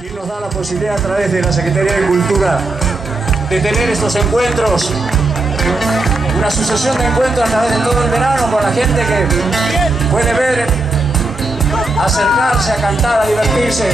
quien nos da la posibilidad a través de la Secretaría de Cultura de tener estos encuentros, una sucesión de encuentros a través de todo el verano con la gente que puede ver, acercarse a cantar, a divertirse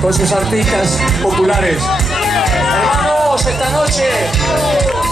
con sus artistas populares. Hermanos, esta noche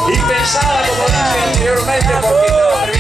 impensada como dije anteriormente porque estaba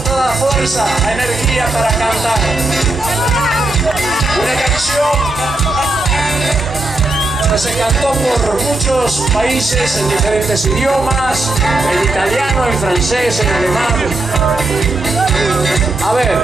toda fuerza, energía para cantar. Una canción que se cantó por muchos países en diferentes idiomas, en italiano, en francés, en alemán. A ver.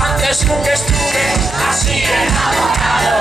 Antes nunca estuve así enamorado,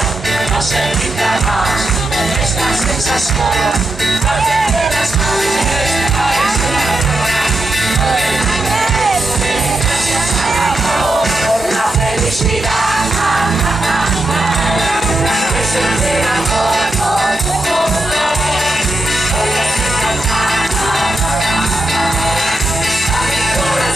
no sé más esta sensación.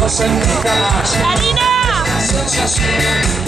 No sentí jamás ¡Karina! sensación la vida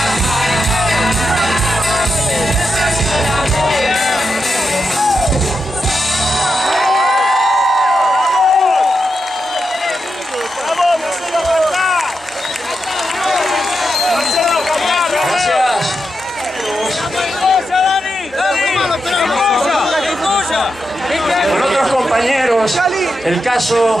el caso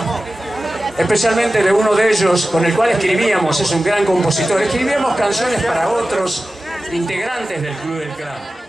especialmente de uno de ellos con el cual escribíamos, es un gran compositor, escribíamos canciones para otros integrantes del Club del Clan.